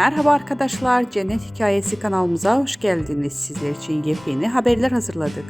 Merhaba arkadaşlar, Cennet Hikayesi kanalımıza hoş geldiniz. Sizler için yepyeni haberler hazırladık.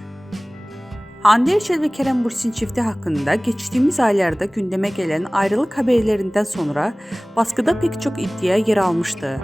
Hande Erçel ve Kerem Bürsin çifti hakkında geçtiğimiz aylarda gündeme gelen ayrılık haberlerinden sonra baskıda pek çok iddia yer almıştı.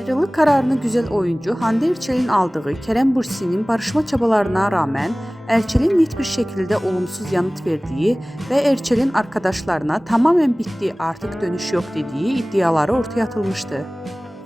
Ayrılık kararını güzel oyuncu Hande Erçel'in aldığı Kerem Bürsin'in barışma çabalarına rağmen Erçel'in net bir şekilde olumsuz yanıt verdiği ve Erçel'in arkadaşlarına tamamen bitti artık dönüş yok dediği iddiaları ortaya atılmıştı.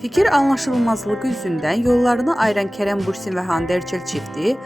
Fikir anlaşılmazlığı yüzünden yollarını ayıran Kerem Bürsin ve Hande Erçel çifti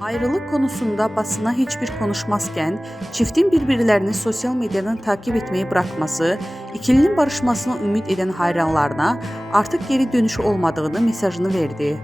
ayrılık konusunda basına hiçbir konuşmazken çiftin birbirlerini sosyal medyadan takip etmeyi bırakması, ikilinin barışmasına ümit eden hayranlarına artık geri dönüş olmadığını mesajını verdi.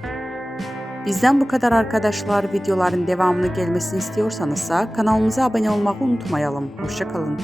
Bizden bu kadar arkadaşlar. Videoların devamını gelmesini istiyorsanız kanalımıza abone olmayı unutmayalım. Hoşçakalın.